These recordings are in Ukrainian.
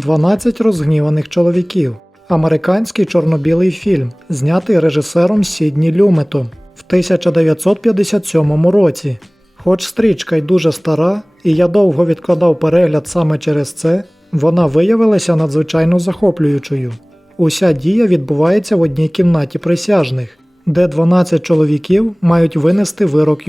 12 розгніваних чоловіків. Американський чорно-білий фільм, знятий режисером Сідні Люметом в 1957 році. Хоч стрічка й дуже стара, і я довго відкладав перегляд саме через це, вона виявилася надзвичайно захоплюючою. Уся дія відбувається в одній кімнаті присяжних, де 12 чоловіків мають винести вирок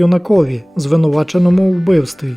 юнакові, звинуваченому у вбивстві.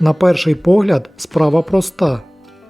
На перший погляд, справа проста,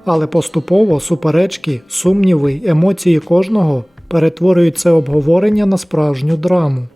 але поступово суперечки, сумніви емоції кожного перетворюють це обговорення на справжню драму.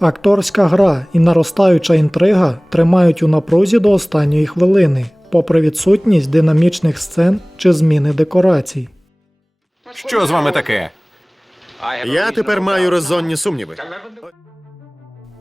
Акторська гра і наростаюча інтрига тримають у напрузі до останньої хвилини, попри відсутність динамічних сцен чи зміни декорацій. Що з вами таке? Я тепер маю резонні сумніви.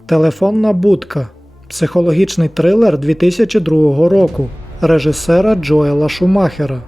Телефонна будка психологічний трилер 2002 року режисера Джоела Шумахера.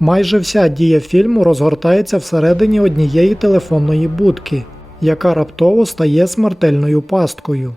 Майже вся дія фільму розгортається всередині однієї телефонної будки, яка раптово стає смертельною пасткою.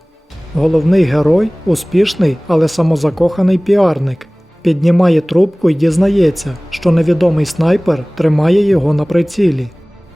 Головний герой успішний, але самозакоханий піарник. Піднімає трубку і дізнається, що невідомий снайпер тримає його на прицілі.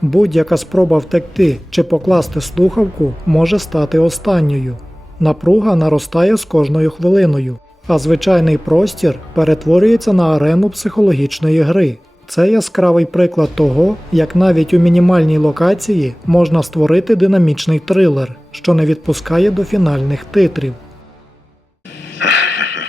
Будь-яка спроба втекти чи покласти слухавку може стати останньою. Напруга наростає з кожною хвилиною, а звичайний простір перетворюється на арену психологічної гри. Це яскравий приклад того, як навіть у мінімальній локації можна створити динамічний трилер, що не відпускає до фінальних титрів.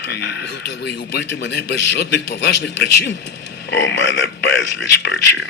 Ти готовий убити мене без жодних поважних причин? У мене безліч причин.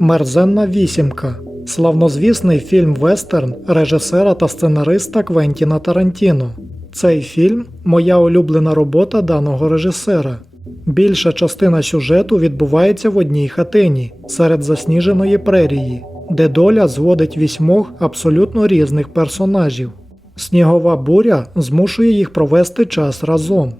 Мерзенна вісімка славнозвісний фільм вестерн режисера та сценариста Квентіна Тарантіно. Цей фільм моя улюблена робота даного режисера. Більша частина сюжету відбувається в одній хатині серед засніженої прерії, де доля зводить вісьмох абсолютно різних персонажів. Снігова буря змушує їх провести час разом,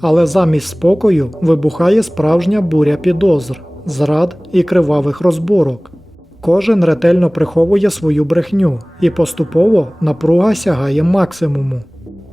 але замість спокою вибухає справжня буря підозр, зрад і кривавих розборок. Кожен ретельно приховує свою брехню, і поступово напруга сягає максимуму.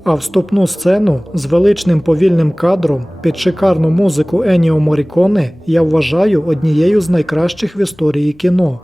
А вступну сцену з величним повільним кадром під шикарну музику Еніо Моріконе я вважаю однією з найкращих в історії кіно.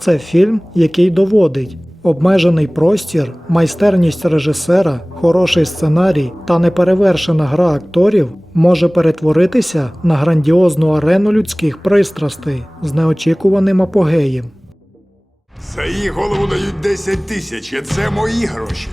Це фільм, який доводить обмежений простір, майстерність режисера, хороший сценарій та неперевершена гра акторів може перетворитися на грандіозну арену людських пристрастей з неочікуваним апогеєм. За її голову дають 10 тисяч, це мої гроші.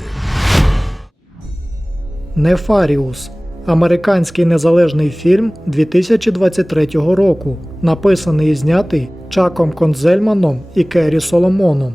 Нефаріус американський незалежний фільм 2023 року, написаний і знятий Чаком Конзельманом і Керрі Соломоном.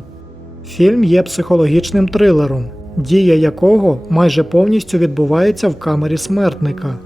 Фільм є психологічним трилером, дія якого майже повністю відбувається в камері смертника.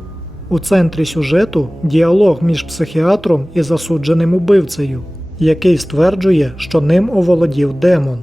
У центрі сюжету діалог між психіатром і засудженим убивцею, який стверджує, що ним оволодів демон.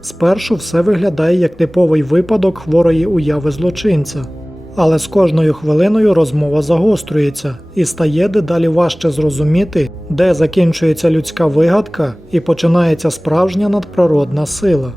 Спершу все виглядає як типовий випадок хворої уяви злочинця, але з кожною хвилиною розмова загострюється і стає дедалі важче зрозуміти, де закінчується людська вигадка і починається справжня надприродна сила.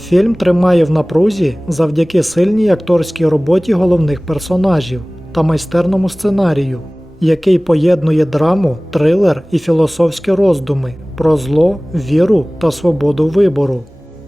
Фільм тримає в напрузі завдяки сильній акторській роботі головних персонажів та майстерному сценарію, який поєднує драму, трилер і філософські роздуми про зло, віру та свободу вибору.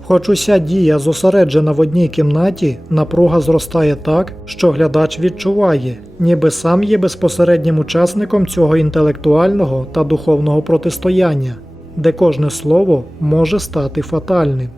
Хоч уся дія зосереджена в одній кімнаті, напруга зростає так, що глядач відчуває, ніби сам є безпосереднім учасником цього інтелектуального та духовного протистояння, де кожне слово може стати фатальним.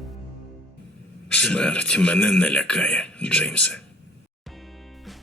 Смерть мене не лякає, Джеймсе.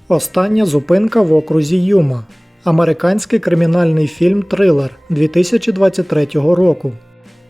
Остання зупинка в окрузі Юма. Американський кримінальний фільм Трилер 2023 року.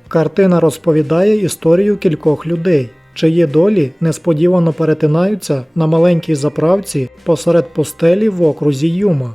Картина розповідає історію кількох людей, чиї долі несподівано перетинаються на маленькій заправці посеред пустелі в окрузі Юма.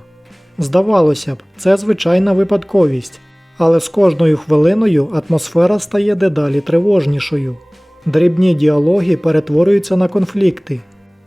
Здавалося б, це звичайна випадковість, але з кожною хвилиною атмосфера стає дедалі тривожнішою. Дрібні діалоги перетворюються на конфлікти,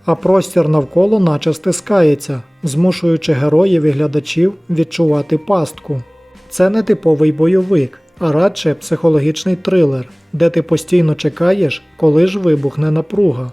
а простір навколо наче стискається, змушуючи героїв і глядачів відчувати пастку. Це не типовий бойовик, а радше психологічний трилер, де ти постійно чекаєш, коли ж вибухне напруга.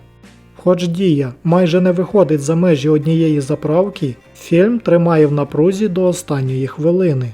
Хоч дія майже не виходить за межі однієї заправки, фільм тримає в напрузі до останньої хвилини.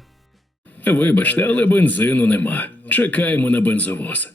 Вибачте, але бензину нема. Чекаємо на бензовоз.